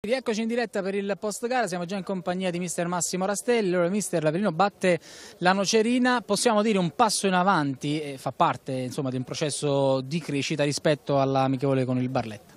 Rieccoci in diretta per il post gara, siamo già in compagnia di mister Massimo Rastelli, allora mister Laverino batte la Nocerina, possiamo dire un passo in avanti fa parte insomma, di un processo di crescita rispetto all'amichevole con il Barletta.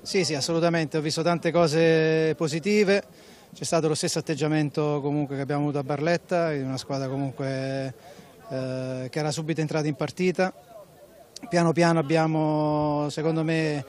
Sì, sì, assolutamente, ho visto tante cose positive, c'è stato lo stesso atteggiamento comunque che abbiamo avuto a Barletta, una squadra comunque eh, che era subito entrata in partita, piano piano abbiamo secondo me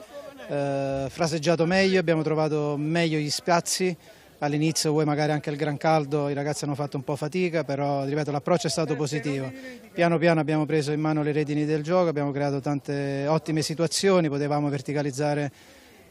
eh, fraseggiato meglio, abbiamo trovato meglio gli spazi, all'inizio poi magari anche il gran caldo i ragazzi hanno fatto un po' fatica, però ripeto l'approccio è stato positivo. Piano piano abbiamo preso in mano le redini del gioco, abbiamo creato tante ottime situazioni, potevamo verticalizzare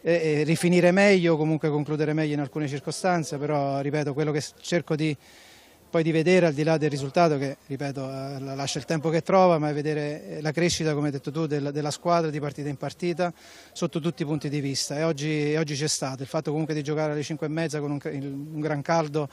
e, e rifinire meglio, comunque concludere meglio in alcune circostanze, però ripeto quello che cerco di poi di vedere al di là del risultato che, ripeto, eh, lascia il tempo che trova, ma vedere eh, la crescita, come hai detto tu, della squadra di partita in partita sotto tutti i punti di vista. E oggi, oggi c'è stato, il fatto comunque di giocare alle 5 e mezza con un, un gran caldo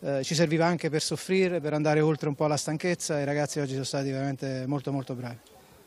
eh, ci serviva anche per soffrire, per andare oltre un po' la stanchezza. I ragazzi oggi sono stati veramente molto molto bravi.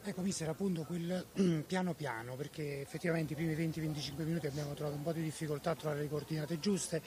Ecco mister appunto quel piano piano perché effettivamente i primi 20-25 minuti abbiamo trovato un po' di difficoltà a trovare le coordinate giuste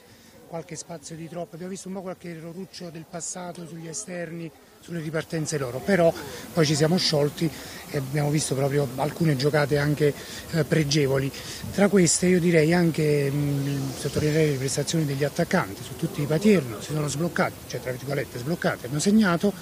qualche spazio di troppo, abbiamo visto un po' qualche erroruccio del passato sugli esterni, sulle ripartenze loro, però poi ci siamo sciolti e abbiamo visto proprio alcune giocate anche eh, pregevoli. Tra queste io direi anche mh, sottolineare le prestazioni degli attaccanti, su tutti i Patierno si sono sbloccati, cioè tra virgolette sbloccati, hanno segnato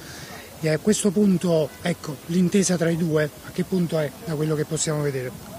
e a questo punto ecco l'intesa tra i due a che punto è da quello che possiamo vedere?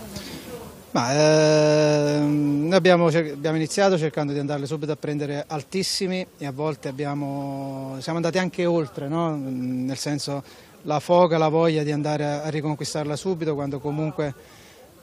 Ma, eh, noi abbiamo, abbiamo, iniziato cercando di andarle subito a prendere altissimi e a volte abbiamo, siamo andati anche oltre, no? nel senso la foga, la voglia di andare a, a riconquistarla subito quando comunque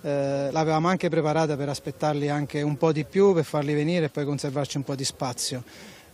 eh, l'avevamo anche preparata per aspettarli anche un po' di più, per farli venire e poi conservarci un po' di spazio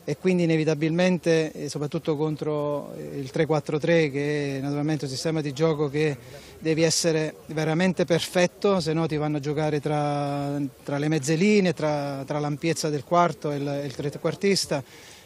e quindi inevitabilmente, soprattutto contro il 3-4-3 che è naturalmente un sistema di gioco che devi essere veramente perfetto, se no ti vanno a giocare tra, tra le mezze linee, tra, tra l'ampiezza del quarto e il, il trequartista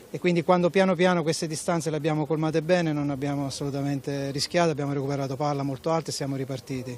e quindi quando piano piano queste distanze le abbiamo colmate bene non abbiamo assolutamente rischiato, abbiamo recuperato palla molto alta e siamo ripartiti.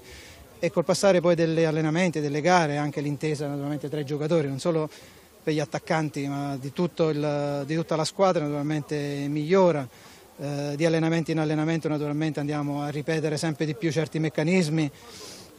E col passare poi degli allenamenti, delle gare, anche l'intesa naturalmente tra i giocatori, non solo per gli attaccanti ma di, il, di tutta la squadra naturalmente migliora. Eh, di allenamento in allenamento naturalmente andiamo a ripetere sempre di più certi meccanismi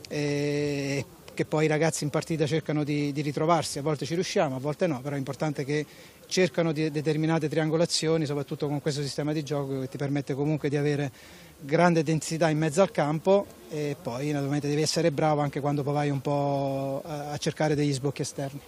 e che poi i ragazzi in partita cercano di, di, ritrovarsi, a volte ci riusciamo, a volte no, però è importante che cercano di determinate triangolazioni, soprattutto con questo sistema di gioco che ti permette comunque di avere grande densità in mezzo al campo e poi naturalmente devi essere bravo anche quando poi vai un po' a cercare degli sbocchi esterni.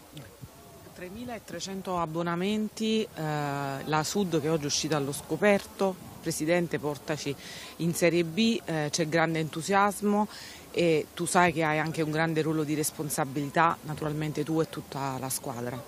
3.300 abbonamenti, eh, la Sud che oggi è uscita allo scoperto, Presidente portaci in Serie B, eh, c'è grande entusiasmo e tu sai che hai anche un grande ruolo di responsabilità, naturalmente tu e tutta la squadra.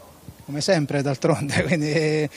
Come sempre d'altronde, quindi eh,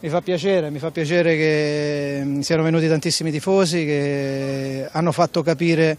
mi fa piacere, mi fa piacere che mm, siano venuti tantissimi tifosi che hanno fatto capire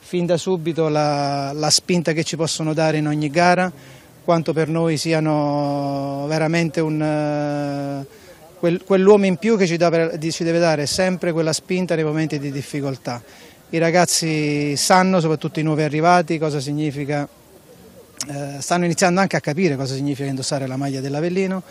fin da subito la, la spinta che ci possono dare in ogni gara quanto per noi siano veramente un, uh, quel, quell'uomo in più che ci, da, ci deve dare sempre quella spinta nei momenti di difficoltà. I ragazzi sanno, soprattutto i nuovi arrivati, cosa significa, eh, stanno iniziando anche a capire cosa significa indossare la maglia dell'Avellino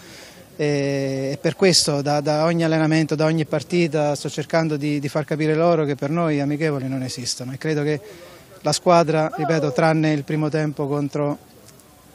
e per questo da, da, ogni allenamento, da ogni partita sto cercando di, di, far capire loro che per noi amichevoli non esistono e credo che la squadra, ripeto, tranne il primo tempo contro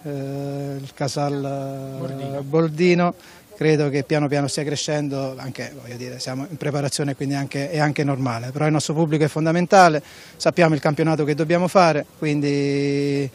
eh, il Casal Bordino. Boldino credo che piano piano stia crescendo, anche dire, siamo in preparazione quindi anche, è anche normale, però il nostro pubblico è fondamentale, sappiamo il campionato che dobbiamo fare, quindi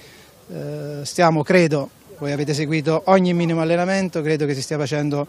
eh, stiamo, credo, voi avete seguito ogni minimo allenamento, credo che si stia facendo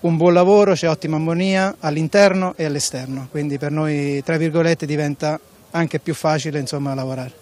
un buon lavoro, c'è ottima armonia all'interno e all'esterno, quindi per noi tra virgolette diventa anche più facile insomma, lavorare.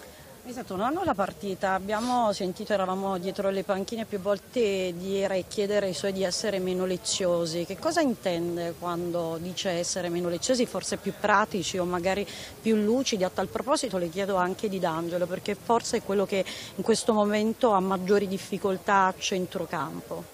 Esatto, non hanno la partita, abbiamo sentito, eravamo dietro le panchine più volte dire e chiedere ai suoi di essere meno leziosi. Che cosa intende quando dice essere meno leziosi, forse più pratici o magari più lucidi? A tal proposito le chiedo anche di D'Angelo, perché forse è quello che in questo momento ha maggiori difficoltà a centrocampo.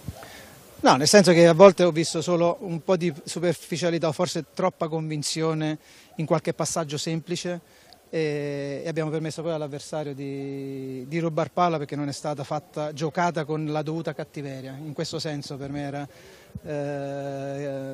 No, nel senso che a volte ho visto solo un po' di superficialità o forse troppa convinzione in qualche passaggio semplice e, abbiamo permesso poi all'avversario di, di rubar palla perché non è stata fatta giocata con la dovuta cattiveria. In questo senso per me era eh,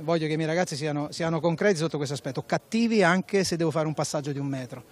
voglio che i miei ragazzi siano, siano, concreti sotto questo aspetto, cattivi anche se devo fare un passaggio di un metro.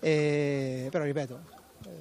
E, però ripeto,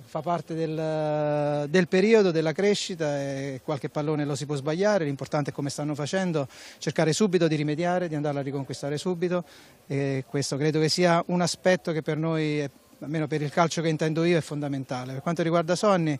fa parte del, del, periodo, della crescita e qualche pallone lo si può sbagliare, l'importante è come stanno facendo, cercare subito di rimediare, di andarla a riconquistare subito. E questo credo che sia un aspetto che per noi, almeno per il calcio che intendo io, è fondamentale. Per quanto riguarda Sonny,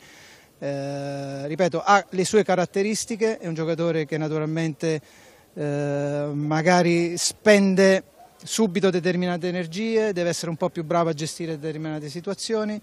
eh, ripeto, ha le sue caratteristiche, è un giocatore che naturalmente eh, magari spende subito determinate energie, deve essere un po' più bravo a gestire determinate situazioni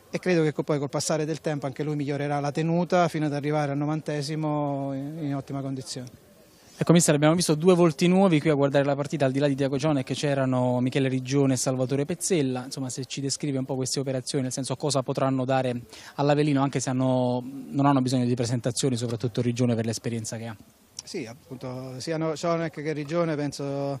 e credo che poi col passare del tempo anche lui migliorerà la tenuta fino ad arrivare al novantesimo in ottima condizione. Ecco mister, abbiamo visto due volti nuovi qui a guardare la partita al di là di Diaco Gione che c'erano Michele Rigione e Salvatore Pezzella, insomma se ci descrive un po' queste operazioni, nel senso cosa potranno dare all'Avelino anche se hanno, non hanno bisogno di presentazioni, soprattutto Rigione per l'esperienza che ha. Sì, appunto, sia Cionek che Rigione penso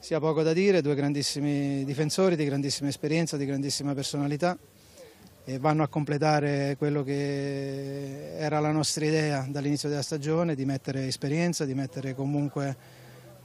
sia poco da dire, due grandissimi difensori di grandissima esperienza, di grandissima personalità vanno a completare quello che era la nostra idea dall'inizio della stagione di mettere esperienza, di mettere comunque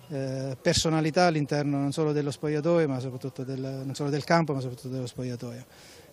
eh, personalità all'interno non solo dello spogliatoio, ma soprattutto del, non solo del campo, ma soprattutto dello spogliatoio.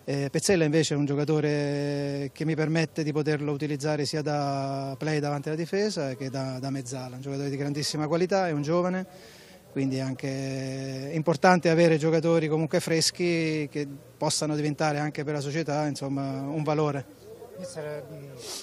Eh, Pezzella invece è un giocatore che mi permette di poterlo utilizzare sia da play davanti alla difesa che da, da mezzala, un giocatore di grandissima qualità, è un giovane quindi è anche importante avere giocatori comunque freschi che possano diventare anche per la società insomma, un valore.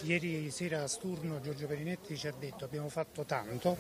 Ieri sera a Sturno Giorgio Perinetti ci ha detto abbiamo fatto tanto,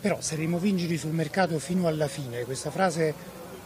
però saremo vincili sul mercato fino alla fine, questa frase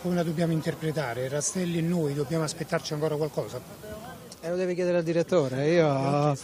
come la dobbiamo interpretare? Rastelli e noi dobbiamo aspettarci ancora qualcosa? Eh, lo deve chiedere al direttore, io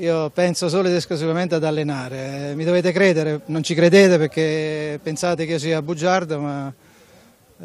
io penso solo ed esclusivamente ad allenare, mi dovete credere, non ci credete perché pensate che io sia bugiardo, ma eh,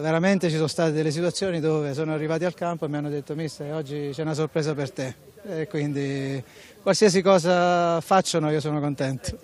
veramente ci sono state delle situazioni dove sono arrivati al campo e mi hanno detto mister oggi c'è una sorpresa per te e quindi qualsiasi cosa facciano io sono contento.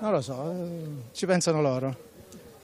Non lo so, ci pensano loro.